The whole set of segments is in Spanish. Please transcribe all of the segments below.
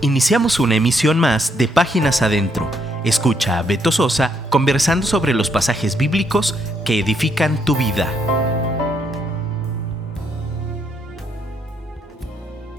iniciamos una emisión más de Páginas Adentro. Escucha a Beto Sosa conversando sobre los pasajes bíblicos que edifican tu vida.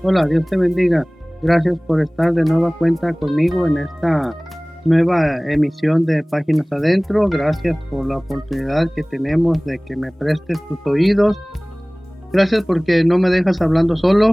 Hola, Dios te bendiga. Gracias por estar de nueva cuenta conmigo en esta nueva emisión de Páginas Adentro. Gracias por la oportunidad que tenemos de que me prestes tus oídos. Gracias porque no me dejas hablando solo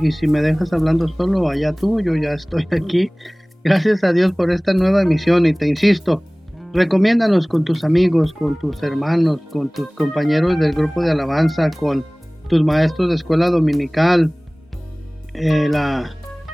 y si me dejas hablando solo, allá tú, yo ya estoy aquí. Gracias a Dios por esta nueva emisión y te insisto, recomiéndanos con tus amigos, con tus hermanos, con tus compañeros del grupo de alabanza, con tus maestros de escuela dominical. Eh,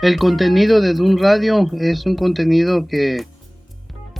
el contenido de un radio es un contenido que,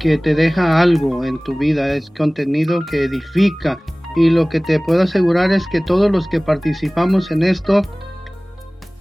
que te deja algo en tu vida, es contenido que edifica y lo que te puedo asegurar es que todos los que participamos en esto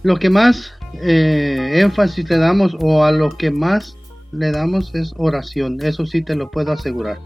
lo que más eh, énfasis le damos o a lo que más le damos es oración. Eso sí te lo puedo asegurar.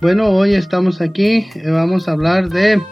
Bueno, hoy estamos aquí. Eh, vamos a hablar de...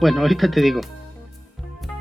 Bueno, ahorita te digo.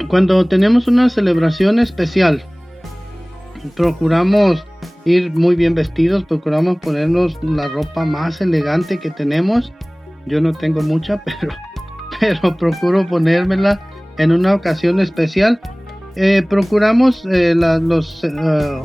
Cuando tenemos una celebración especial, procuramos ir muy bien vestidos, procuramos ponernos la ropa más elegante que tenemos. Yo no tengo mucha, pero, pero procuro ponérmela en una ocasión especial. Eh, procuramos eh, los eh,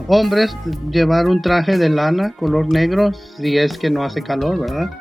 hombres llevar un traje de lana color negro si es que no hace calor, ¿verdad?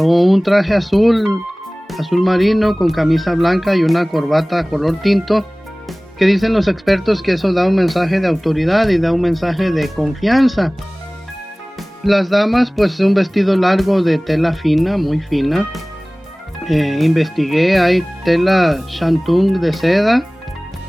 o un traje azul, azul marino con camisa blanca y una corbata color tinto. Que dicen los expertos que eso da un mensaje de autoridad y da un mensaje de confianza. Las damas, pues un vestido largo de tela fina, muy fina, eh, investigué, hay tela shantung de seda,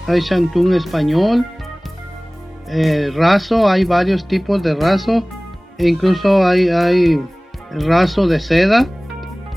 hay shantung español, eh, raso, hay varios tipos de raso, e incluso hay, hay raso de seda.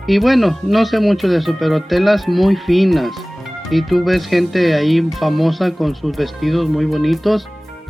Y bueno, no sé mucho de eso, pero telas muy finas. Y tú ves gente ahí famosa con sus vestidos muy bonitos.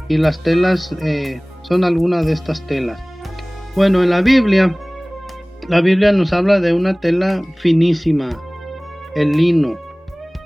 Y las telas eh, son algunas de estas telas. Bueno, en la Biblia la Biblia nos habla de una tela finísima, el lino.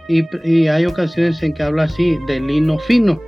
Y, hay ocasiones en que habla así, de lino fino.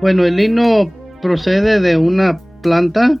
Bueno, el lino procede de una planta.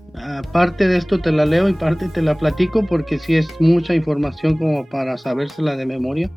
Parte de esto te la leo y parte te la platico porque si es mucha información como para sabérsela de memoria.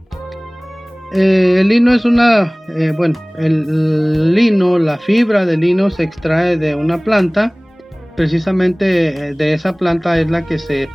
Eh, el lino es una, eh, bueno, el lino, la fibra del lino se extrae de una planta. Precisamente eh, de esa planta es la que se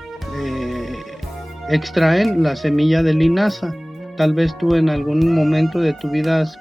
extraen la semilla de linaza. Tal vez tú en algún momento de tu vida has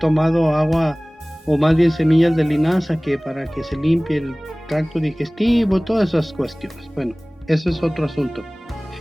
tomado agua o más bien semillas de linaza que para que se limpie el tracto digestivo, todas esas cuestiones. Bueno, eso es otro asunto.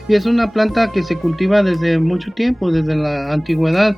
Y es una planta que se cultiva desde mucho tiempo, desde la antigüedad.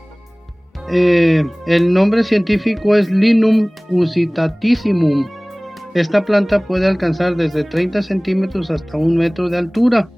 Eh, el nombre científico es Linum usitatissimum. Esta planta puede alcanzar desde 30 centímetros hasta un metro de altura.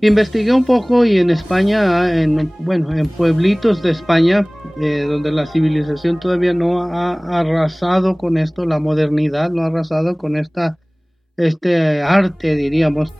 Investigué un poco y en España, en, bueno, en pueblitos de España, eh, donde la civilización todavía no ha arrasado con esto, la modernidad no ha arrasado con esta, este arte, diríamos.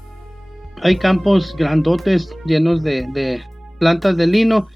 Hay campos grandotes llenos de, de plantas de lino.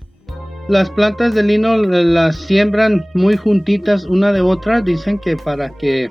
Las plantas de lino las siembran muy juntitas una de otra, dicen que para que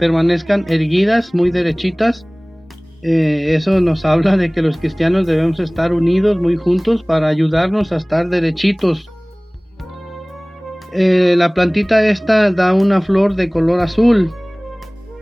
permanezcan erguidas, muy derechitas eh, eso nos habla de que los cristianos debemos estar unidos, muy juntos, para ayudarnos a estar derechitos. Eh, la plantita esta da una flor de color azul,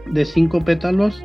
de cinco pétalos,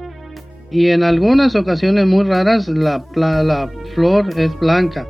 y en algunas ocasiones muy raras la, la flor es blanca.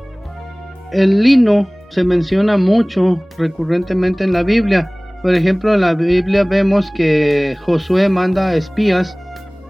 El lino se menciona mucho recurrentemente en la Biblia. Por ejemplo, en la Biblia vemos que Josué manda espías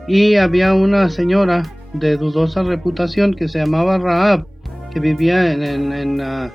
y había una señora de dudosa reputación que se llamaba Raab, que vivía en, la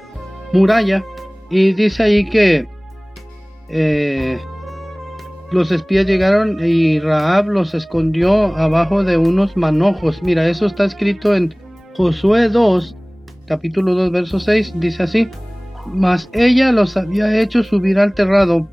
muralla, y dice ahí que eh, los espías llegaron y Raab los escondió abajo de unos manojos. Mira, eso está escrito en Josué 2, capítulo 2, verso 6, dice así, mas ella los había hecho subir al terrado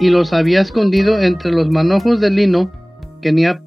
y los había escondido entre los manojos de lino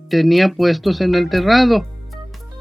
tenía, puestos en el terrado.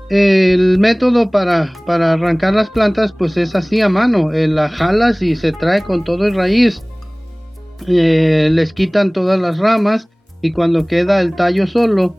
El método para, para arrancar las plantas pues es así a mano, eh, la jalas y se trae con todo el raíz. eh, les quitan todas las ramas y cuando queda el tallo solo,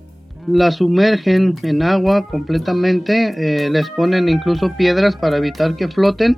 la sumergen en agua completamente, eh, les ponen incluso piedras para evitar que floten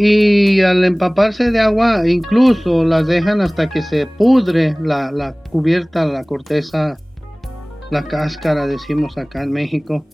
y al empaparse de agua incluso las dejan hasta que se pudre la, cubierta, la corteza, la cáscara decimos acá en México.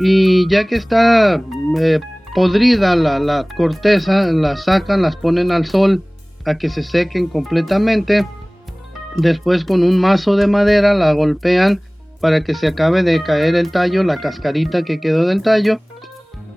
Y ya que está eh, podrida la, la corteza, la sacan, las ponen al sol a que se sequen completamente. Después con un mazo de madera la golpean para que se acabe de caer el tallo, la cascarita que quedó del tallo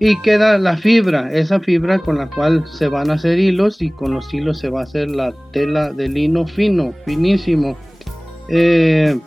y queda la fibra, esa fibra con la cual se van a hacer hilos y con los hilos se va a hacer la tela de lino fino, finísimo. Eh,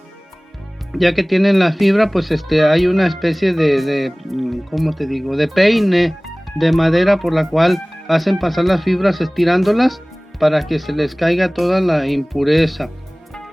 ya que tienen la fibra, pues este hay una especie de, de, mm, ¿cómo te digo? De peine de madera por la cual hacen pasar las fibras estirándolas para que se les caiga toda la impureza.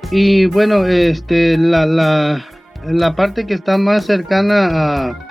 Y bueno, este la, la, la parte que está más cercana a,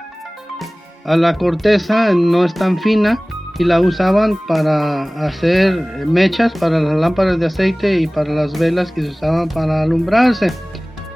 a la corteza no es tan fina y la usaban para hacer mechas para las lámparas de aceite y para las velas que se usaban para alumbrarse.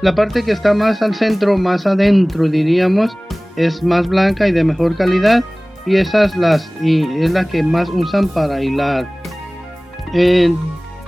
La parte que está más al centro, más adentro diríamos, es más blanca y de mejor calidad y esas las y es la que más usan para hilar.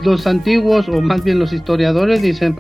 los antiguos o más bien los historiadores dicen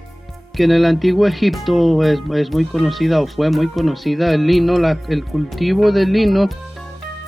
que en el antiguo Egipto es, muy conocida o fue muy conocida el lino, el cultivo del lino.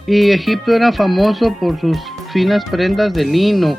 Y Egipto era famoso por sus finas prendas de lino.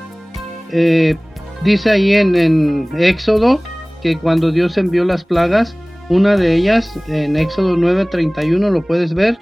Eh, dice ahí en, en, Éxodo que cuando Dios envió las plagas, una de ellas en Éxodo 9:31 lo puedes ver.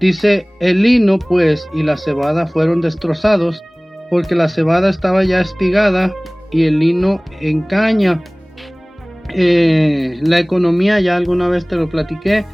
Dice, el lino pues y la cebada fueron destrozados porque la cebada estaba ya espigada y el lino en caña. Eh, la economía, ya alguna vez te lo platiqué,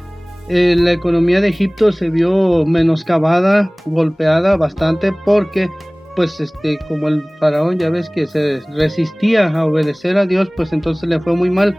eh, la economía de Egipto se vio menoscabada, golpeada bastante porque pues este como el faraón ya ves que se resistía a obedecer a Dios, pues entonces le fue muy mal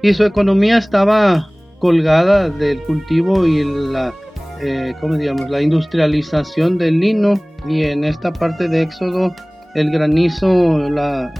y su economía estaba colgada del cultivo y la eh, ¿cómo digamos? la industrialización del lino y en esta parte de Éxodo el granizo, la,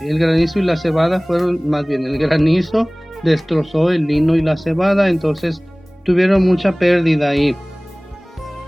el granizo y la cebada fueron, más bien el granizo destrozó el lino y la cebada, entonces tuvieron mucha pérdida ahí.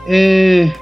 Eh,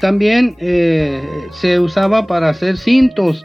también eh, se usaba para hacer cintos.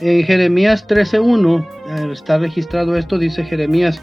En Jeremías 13.1 está registrado esto, dice Jeremías.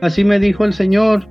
Así me dijo el Señor,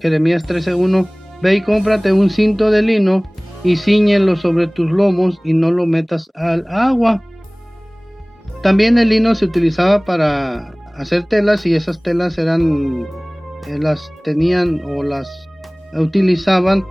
Jeremías 13.1, ve y cómprate un cinto de lino y ciñelo sobre tus lomos y no lo metas al agua. También el lino se utilizaba para hacer telas y esas telas eran eh, las tenían o las utilizaban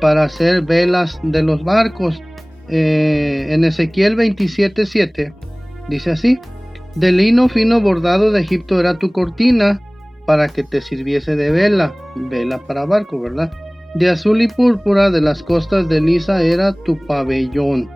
para hacer velas de los barcos. Eh, en Ezequiel 27:7 dice así: De lino fino bordado de Egipto era tu cortina para que te sirviese de vela, vela para barco, ¿verdad? De azul y púrpura de las costas de Lisa era tu pabellón.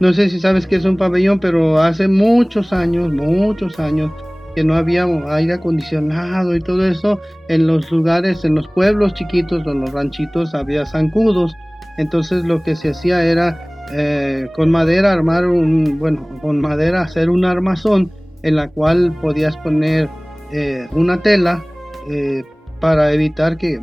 No sé si sabes qué es un pabellón, pero hace muchos años, muchos años, que no había aire acondicionado y todo eso. En los lugares, en los pueblos chiquitos o en los ranchitos había zancudos. Entonces lo que se hacía era eh, con madera armar un, bueno, con madera hacer un armazón en la cual podías poner eh, una tela eh, para evitar que,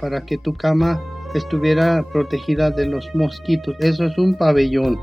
para que tu cama estuviera protegida de los mosquitos. Eso es un pabellón.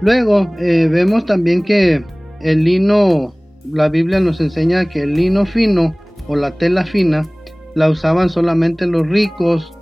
Luego eh, vemos también que el lino, la Biblia nos enseña que el lino fino o la tela fina la usaban solamente los ricos,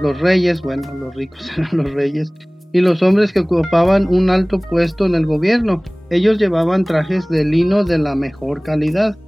los reyes, bueno, los ricos eran los reyes, y los hombres que ocupaban un alto puesto en el gobierno. Ellos llevaban trajes de lino de la mejor calidad.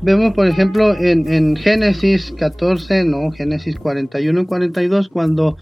Vemos, por ejemplo, en, Génesis 14, no, Génesis 41 y 42, cuando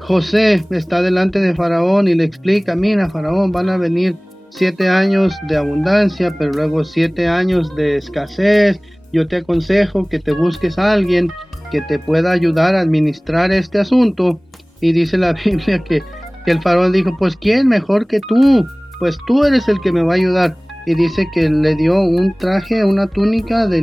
José está delante de Faraón y le explica, mira, Faraón, van a venir siete años de abundancia, pero luego siete años de escasez. Yo te aconsejo que te busques a alguien que te pueda ayudar a administrar este asunto. Y dice la Biblia que, que el faraón dijo, pues ¿quién mejor que tú? Pues tú eres el que me va a ayudar y dice que le dio un traje, una túnica de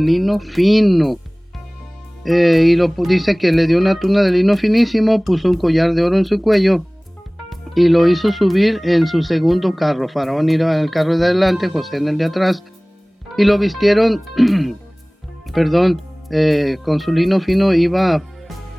lino fino. Eh, y lo dice que le dio una tuna de lino finísimo, puso un collar de oro en su cuello y lo hizo subir en su segundo carro. Faraón iba en el carro de adelante, José en el de atrás, y lo vistieron, perdón, eh, con su lino fino iba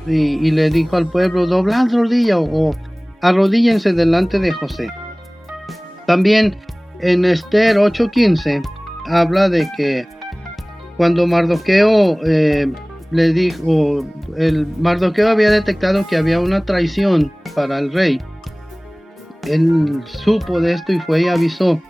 y, le dijo al pueblo, doblad rodilla o, arrodíllense delante de José. También en Esther 8:15 habla de que cuando Mardoqueo eh, le dijo, el Mardoqueo había detectado que había una traición para el rey. Él supo de esto y fue y avisó.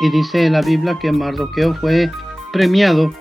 Y dice la Biblia que Mardoqueo fue premiado.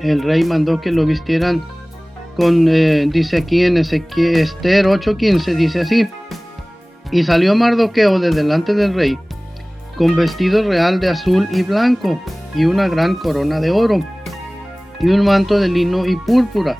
El rey mandó que lo vistieran con, eh, dice aquí en Ezequiel, Esther 8:15, dice así. Y salió Mardoqueo de delante del rey con vestido real de azul y blanco y una gran corona de oro y un manto de lino y púrpura.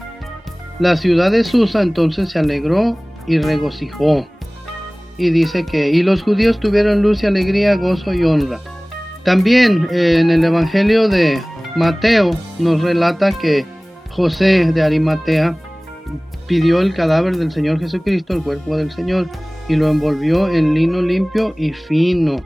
La ciudad de Susa entonces se alegró y regocijó. Y dice que, y los judíos tuvieron luz y alegría, gozo y honra. También eh, en el Evangelio de Mateo nos relata que José de Arimatea pidió el cadáver del Señor Jesucristo, el cuerpo del Señor, y lo envolvió en lino limpio y fino.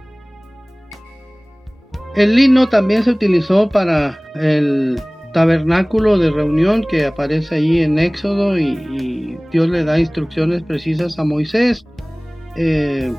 El lino también se utilizó para el tabernáculo de reunión que aparece ahí en Éxodo y, Dios le da instrucciones precisas a Moisés. Eh,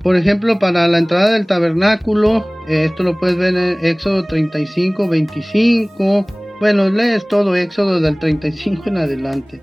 por ejemplo, para la entrada del tabernáculo, eh, esto lo puedes ver en Éxodo 35, 25. Bueno, lees todo Éxodo del 35 en adelante.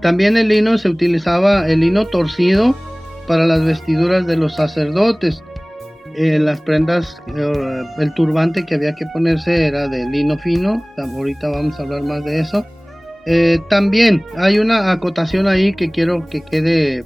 también el lino se utilizaba, el lino torcido, para las vestiduras de los sacerdotes. Eh, las prendas, eh, el turbante que había que ponerse era de lino fino, ahorita vamos a hablar más de eso. Eh, también hay una acotación ahí que quiero que quede,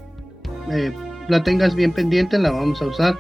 la tengas bien pendiente, la vamos a usar.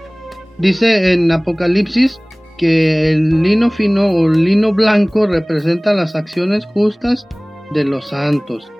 Dice en Apocalipsis que el lino fino o lino blanco representa las acciones justas de los santos.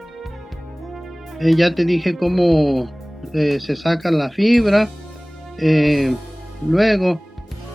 ya te dije cómo se saca la fibra. Luego,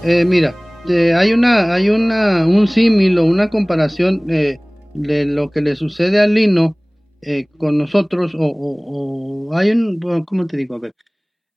eh, mira, hay una, hay una, un símil o una comparación eh, de lo que le sucede al lino eh, con nosotros, o, hay un, ¿cómo te digo? A ver,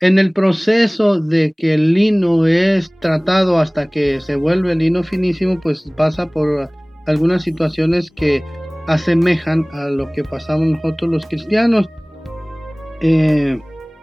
en el proceso de que el lino es tratado hasta que se vuelve lino finísimo, pues pasa por algunas situaciones que asemejan a lo que pasamos nosotros los cristianos.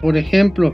por ejemplo,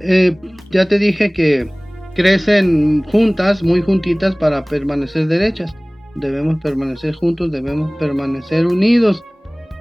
eh, ya te dije que crecen juntas, muy juntitas para permanecer derechas. Debemos permanecer juntos, debemos permanecer unidos.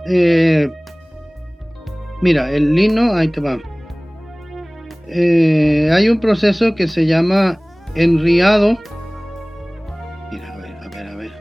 Eh, mira, el lino, ahí te va. Eh, hay un proceso que se llama enriado. Mira, a ver, a ver, a ver.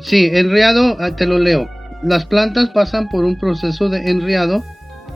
Sí, enriado, ah, te lo leo. Las plantas pasan por un proceso de enriado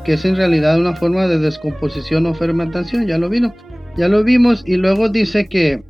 que es en realidad una forma de descomposición o fermentación, ya lo vino, ya lo vimos y luego dice que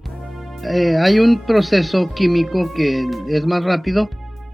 eh, hay un proceso químico que es más rápido,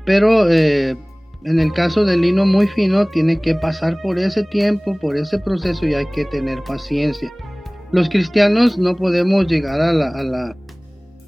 pero eh, en el caso del lino muy fino tiene que pasar por ese tiempo, por ese proceso y hay que tener paciencia. Los cristianos no podemos llegar a la,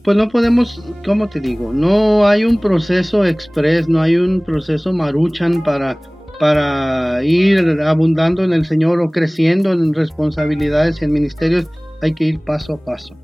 pues no podemos, ¿cómo te digo? No hay un proceso express, no hay un proceso maruchan para para ir abundando en el Señor o creciendo en responsabilidades y en ministerios, hay que ir paso a paso.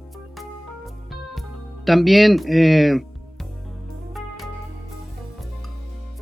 También eh,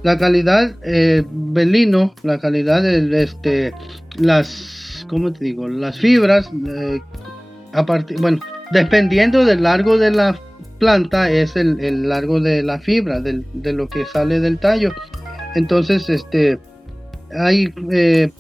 la calidad eh, belino, la calidad de este, las, ¿cómo te digo? Las fibras, eh, a bueno, dependiendo del largo de la planta es el, largo de la fibra, de lo que sale del tallo. Entonces, este, hay eh,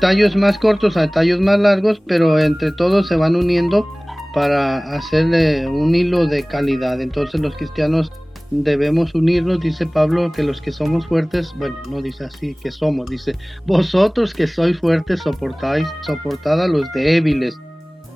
tallos más cortos, hay tallos más largos, pero entre todos se van uniendo para hacerle un hilo de calidad. Entonces los cristianos debemos unirnos, dice Pablo, que los que somos fuertes, bueno, no dice así que somos, dice, vosotros que sois fuertes soportáis, soportad a los débiles.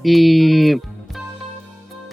Y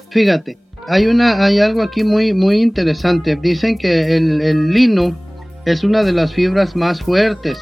fíjate, hay una, hay algo aquí muy, muy interesante. Dicen que el, el lino es una de las fibras más fuertes,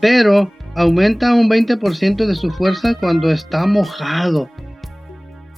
pero aumenta un 20% de su fuerza cuando está mojado.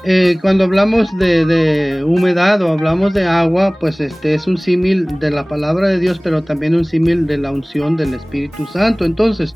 eh, cuando hablamos de, humedad o hablamos de agua, pues este es un símil de la palabra de Dios, pero también un símil de la unción del Espíritu Santo. Entonces,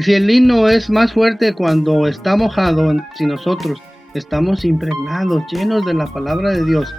si el lino es más fuerte cuando está mojado, si nosotros estamos impregnados, llenos de la palabra de Dios,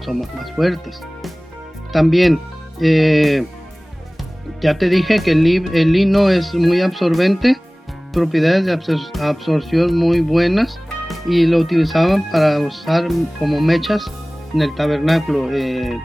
somos más fuertes. También, eh, ya te dije que el, lino es muy absorbente, propiedades de absorción muy buenas y lo utilizaban para usar como mechas en el tabernáculo. Eh,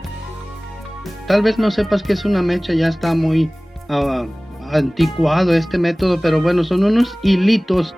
tal vez no sepas que es una mecha, ya está muy uh, anticuado este método, pero bueno, son unos hilitos.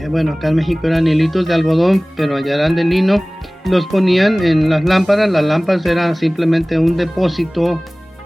Eh, bueno, acá en México eran hilitos de algodón, pero allá eran de lino. Los ponían en las lámparas. Las lámparas eran simplemente un depósito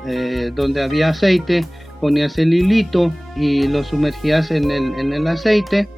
eh, donde había aceite. Ponías el hilito y lo sumergías en el, en el aceite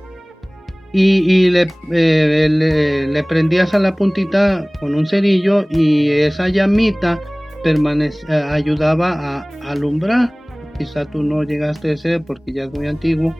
y, eh, le, le, prendías a la puntita con un cerillo y esa llamita permanece, eh, ayudaba a, alumbrar. Quizá tú no llegaste a ese porque ya es muy antiguo,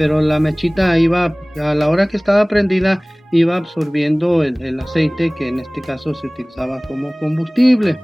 pero la mechita iba, a la hora que estaba prendida, iba absorbiendo el, aceite que en este caso se utilizaba como combustible.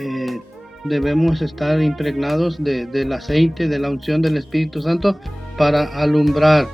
Eh, debemos estar impregnados del aceite, de la unción del Espíritu Santo para alumbrar.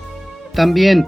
También,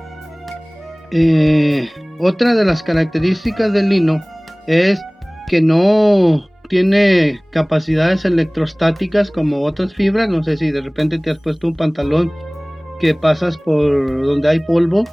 eh, otra de las características del lino es que no tiene capacidades electrostáticas como otras fibras. No sé si de repente te has puesto un pantalón que pasas por donde hay polvo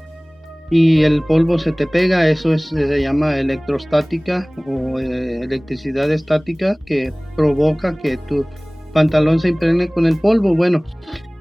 y el polvo se te pega, eso es, se llama electrostática o eh, electricidad estática que provoca que tu pantalón se impregne con el polvo. Bueno,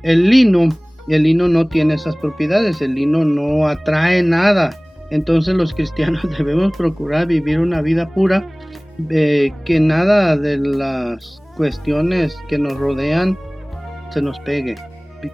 el lino el lino no tiene esas propiedades, el lino no atrae nada. Entonces los cristianos debemos procurar vivir una vida pura, eh, que nada de las cuestiones que nos rodean se nos pegue,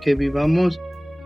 que vivamos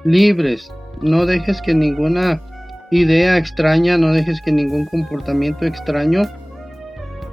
libres. No dejes que ninguna idea extraña, no dejes que ningún comportamiento extraño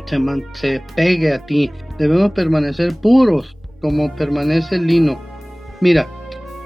se, se pegue a ti. Debemos permanecer puros como permanece el lino. Mira,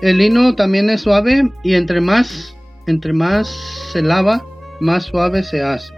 el lino también es suave y entre más, entre más se lava, más suave se hace.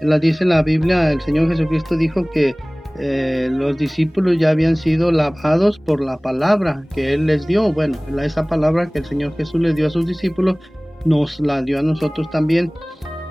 La dice la Biblia, el Señor Jesucristo dijo que eh, los discípulos ya habían sido lavados por la palabra que Él les dio. Bueno, esa palabra que el Señor Jesús les dio a sus discípulos, nos la dio a nosotros también.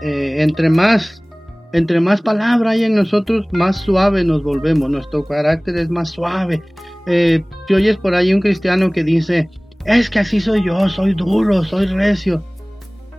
Eh, entre más, entre más palabra hay en nosotros, más suave nos volvemos. Nuestro carácter es más suave. Eh, si oyes por ahí un cristiano que dice, es que así soy yo, soy duro, soy recio.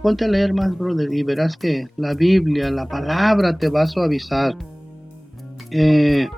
Ponte a leer más, brother, y verás que la Biblia, la palabra te va a suavizar. Eh,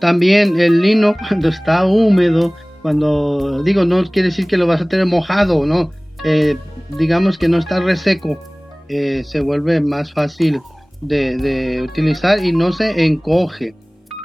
también el lino cuando está húmedo, cuando digo, no quiere decir que lo vas a tener mojado, no. Eh, digamos que no está reseco, eh, se vuelve más fácil de, de utilizar y no se encoge.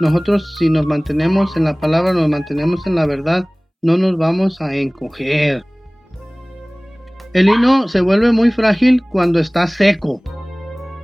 Nosotros si nos mantenemos en la palabra, nos mantenemos en la verdad, no nos vamos a encoger. El lino se vuelve muy frágil cuando está seco.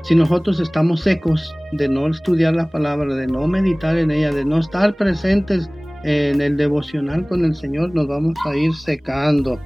Si nosotros estamos secos de no estudiar la palabra, de no meditar en ella, de no estar presentes en el devocional con el Señor, nos vamos a ir secando.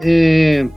Eh,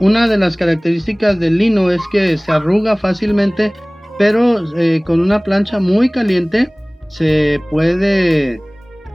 una de las características del lino es que se arruga fácilmente, pero eh, con una plancha muy caliente se puede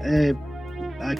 eh,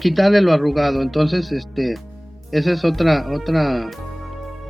quitarle lo arrugado. Entonces, este, esa es otra, otra,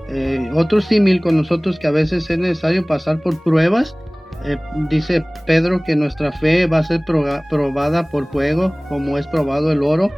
eh, otro símil con nosotros que a veces es necesario pasar por pruebas. Eh, dice Pedro que nuestra fe va a ser probada por fuego, como es probado el oro.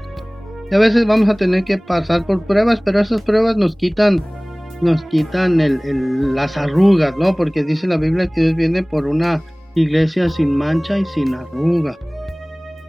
Y a veces vamos a tener que pasar por pruebas, pero esas pruebas nos quitan, nos quitan el, las arrugas, ¿no? Porque dice la Biblia que Dios viene por una iglesia sin mancha y sin arruga.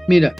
Mira,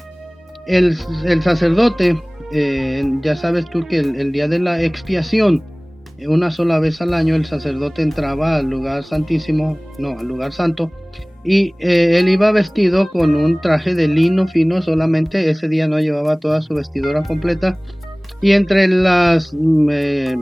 el, sacerdote, eh, ya sabes tú que el, día de la expiación, una sola vez al año el sacerdote entraba al lugar santísimo, no, al lugar santo, y eh, él iba vestido con un traje de lino fino, solamente ese día no llevaba toda su vestidura completa, y entre los mm, eh,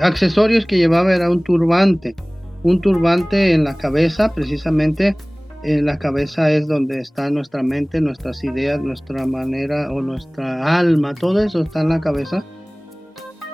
accesorios que llevaba era un turbante, un turbante en la cabeza, precisamente en la cabeza es donde está nuestra mente, nuestras ideas, nuestra manera o nuestra alma, todo eso está en la cabeza.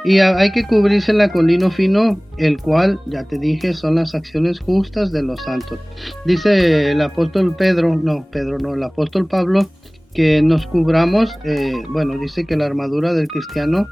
Y hay que cubrírsela con lino fino, el cual, ya te dije, son las acciones justas de los santos. Dice el apóstol Pedro, no, Pedro no, el apóstol Pablo, que nos cubramos, eh, bueno, dice que la armadura del cristiano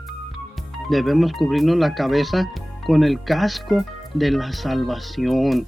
debemos cubrirnos la cabeza con el casco de la salvación.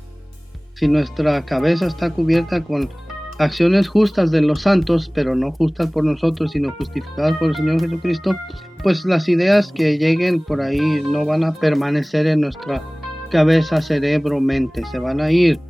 Si nuestra cabeza está cubierta con acciones justas de los santos, pero no justas por nosotros, sino justificadas por el Señor Jesucristo, pues las ideas que lleguen por ahí no van a permanecer en nuestra cabeza, cerebro, mente, se van a ir.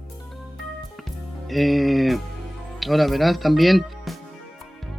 Eh, ahora verás también,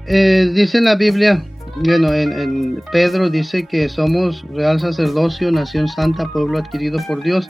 eh, dice la Biblia, bueno, en, en, Pedro dice que somos real sacerdocio, nación santa, pueblo adquirido por Dios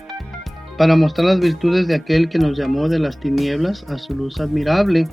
para mostrar las virtudes de aquel que nos llamó de las tinieblas a su luz admirable.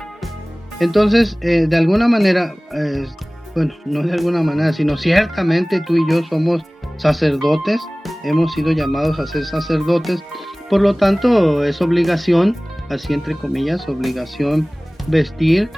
Entonces, eh, de alguna manera, eh, bueno, no de alguna manera, sino ciertamente tú y yo somos sacerdotes, hemos sido llamados a ser sacerdotes, por lo tanto es obligación, así entre comillas, obligación vestir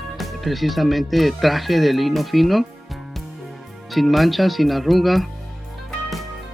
precisamente traje de lino fino, sin mancha, sin arruga,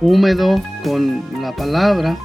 húmedo con la palabra,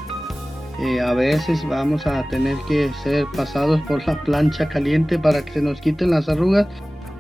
eh, a veces vamos a tener que ser pasados por la plancha caliente para que se nos quiten las arrugas,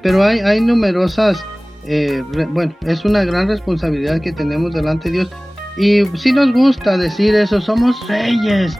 pero hay, numerosas, eh, bueno, es una gran responsabilidad que tenemos delante de Dios y si nos gusta decir eso, somos reyes,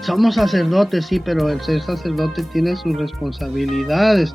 somos sacerdotes, sí, pero el ser sacerdote tiene sus responsabilidades.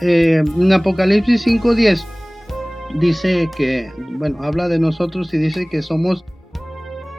Eh, en Apocalipsis 5.10 dice que, bueno, habla de nosotros y dice que somos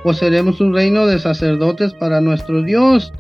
pues seremos un reino de sacerdotes para nuestro Dios.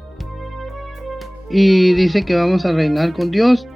Y dice que vamos a reinar con Dios.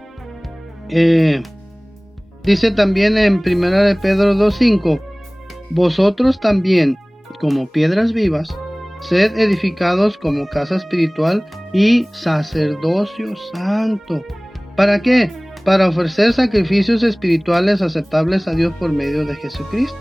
Eh, dice también en Primera de Pedro 2.5, vosotros también, como piedras vivas, sed edificados como casa espiritual y sacerdocio santo. ¿Para qué? Para ofrecer sacrificios espirituales aceptables a Dios por medio de Jesucristo.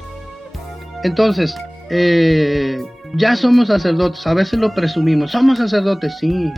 Entonces, eh, ya somos sacerdotes, a veces lo presumimos, somos sacerdotes, sí,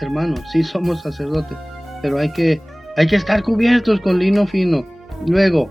hermano, sí somos sacerdotes, pero hay que, hay que estar cubiertos con lino fino. Luego,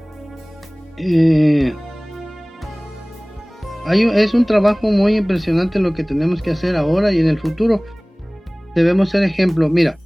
eh, hay, es un trabajo muy impresionante lo que tenemos que hacer ahora y en el futuro. Debemos ser ejemplo. Mira,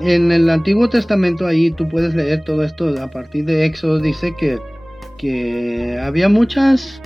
en el Antiguo Testamento ahí tú puedes leer todo esto a partir de Éxodo. Dice que, que había muchas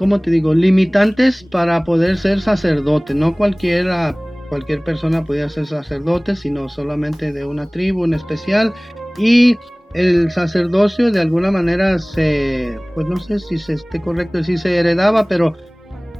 como te digo? Limitantes para poder ser sacerdote. No cualquiera, cualquier persona podía ser sacerdote, sino solamente de una tribu en especial. Y el sacerdocio de alguna manera se, pues no sé si se esté correcto si se heredaba, pero,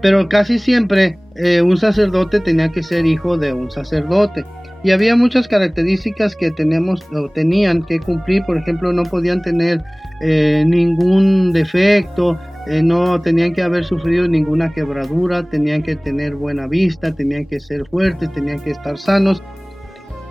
pero casi siempre eh, un sacerdote tenía que ser hijo de un sacerdote. Y había muchas características que tenemos o tenían que cumplir, por ejemplo, no podían tener eh, ningún defecto, eh, no tenían que haber sufrido ninguna quebradura, tenían que tener buena vista, tenían que ser fuertes, tenían que estar sanos.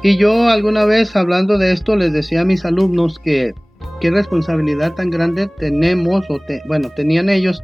Y yo alguna vez hablando de esto les decía a mis alumnos que qué responsabilidad tan grande tenemos, o bueno, tenían ellos,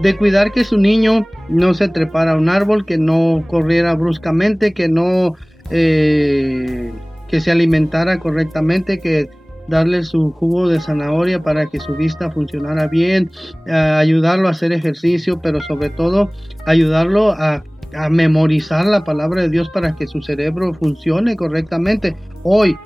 de cuidar que su niño no se trepara a un árbol, que no corriera bruscamente, que no, eh, que se alimentara correctamente, que darle su jugo de zanahoria para que su vista funcionara bien, ayudarlo a hacer ejercicio, pero sobre todo ayudarlo a, memorizar la palabra de Dios para que su cerebro funcione correctamente. Hoy,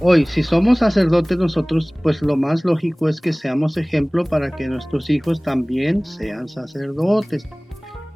hoy, si somos sacerdotes nosotros, pues lo más lógico es que seamos ejemplo para que nuestros hijos también sean sacerdotes.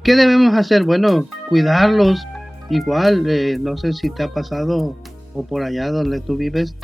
¿Qué debemos hacer? Bueno, cuidarlos. Igual, eh, no sé si te ha pasado o por allá donde tú vives,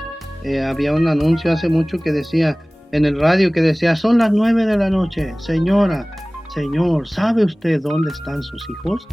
eh, había un anuncio hace mucho que decía en el radio que decía son las nueve de la noche. Señora señor sabe usted dónde están sus hijos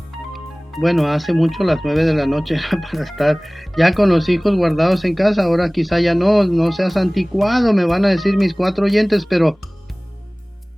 bueno hace mucho las nueve de la noche para estar ya con los hijos guardados en casa. Ahora quizá ya no no seas anticuado me van a decir mis cuatro oyentes pero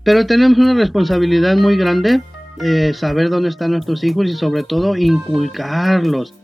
pero tenemos una responsabilidad muy grande eh, saber dónde están nuestros hijos y sobre todo inculcarlos.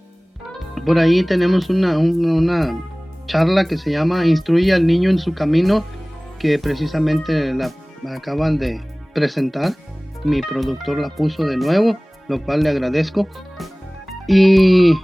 Por ahí tenemos una, una charla que se llama Instruye al niño en su camino, que precisamente la acaban de presentar. Mi productor la puso de nuevo, lo cual le agradezco. Y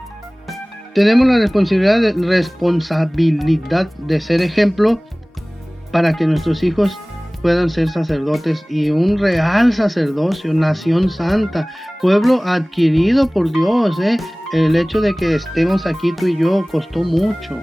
tenemos la responsabilidad de, responsabilidad de ser ejemplo para que nuestros hijos puedan ser sacerdotes y un real sacerdocio, nación santa, pueblo adquirido por Dios. ¿eh? El hecho de que estemos aquí tú y yo costó mucho,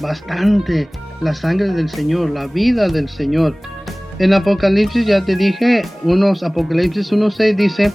bastante, la sangre del Señor, la vida del Señor. En Apocalipsis ya te dije, unos Apocalipsis 1.6 dice,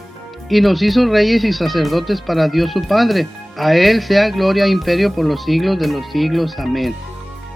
y nos hizo reyes y sacerdotes para Dios su Padre. A Él sea gloria e imperio por los siglos de los siglos. Amén.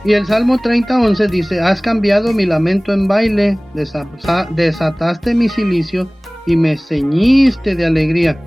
Y el Salmo 30.11 dice, has cambiado mi lamento en baile, desataste mi silicio y me ceñiste de alegría.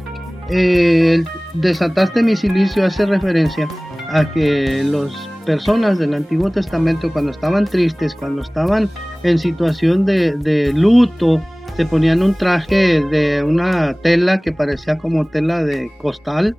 Eh, desataste mi silicio hace referencia a que las personas del Antiguo Testamento cuando estaban tristes, cuando estaban en situación de, luto, se ponían un traje de una tela que parecía como tela de costal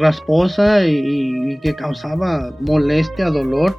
rasposa y, que causaba molestia, dolor.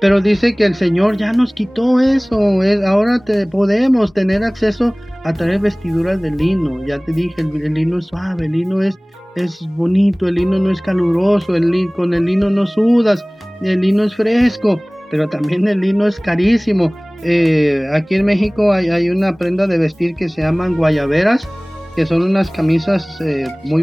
Pero dice que el Señor ya nos quitó eso. ahora te, podemos tener acceso a traer vestiduras de lino. Ya te dije, el, lino es suave, el lino es, es bonito, el lino no es caluroso, el, con el lino no sudas, el lino es fresco, pero también el lino es carísimo. Eh, aquí en México hay, hay, una prenda de vestir que se llaman guayaberas que son unas camisas eh, muy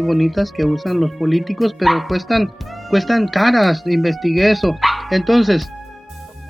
bonitas que usan los políticos, pero cuestan, cuestan caras, investigué eso. Entonces,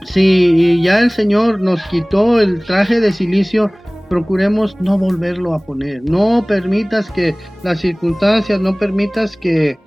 si ya el Señor nos quitó el traje de silicio, procuremos no volverlo a poner. No permitas que las circunstancias, no permitas que,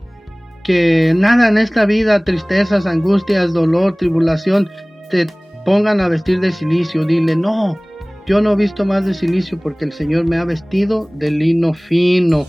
que nada en esta vida, tristezas, angustias, dolor, tribulación, te pongan a vestir de silicio. Dile, no, yo no he visto más de silicio porque el Señor me ha vestido de lino fino.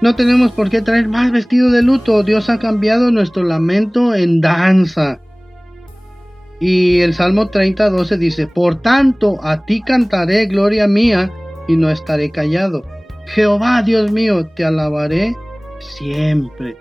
No tenemos por qué traer más vestido de luto. Dios ha cambiado nuestro lamento en danza. Y el Salmo 30, 12 dice, Por tanto, a ti cantaré gloria mía y no estaré callado. Jehová, Dios mío, te alabaré siempre.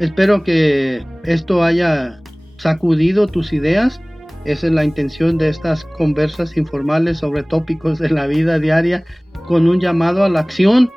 Espero que esto haya sacudido tus ideas esa es la intención de estas conversas informales sobre tópicos de la vida diaria con un llamado a la acción.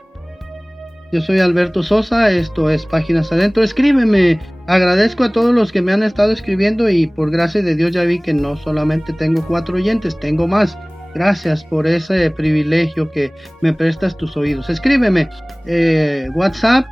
Yo soy Alberto Sosa, esto es Páginas Adentro. Escríbeme. Agradezco a todos los que me han estado escribiendo y por gracia de Dios ya vi que no solamente tengo cuatro oyentes, tengo más. Gracias por ese privilegio que me prestas tus oídos. Escríbeme. Eh, WhatsApp,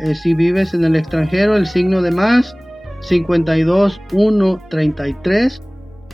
eh, si vives en el extranjero, el signo de más 52 1 33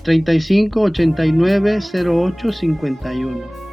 35 89 08 51.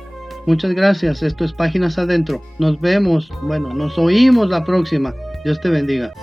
Muchas gracias. Esto es Páginas Adentro. Nos vemos, bueno, nos oímos la próxima. Dios te bendiga.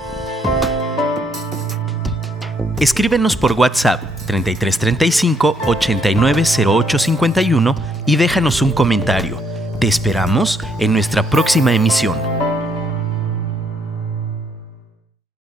Escríbenos por WhatsApp 3335 890851 y déjanos un comentario. Te esperamos en nuestra próxima emisión.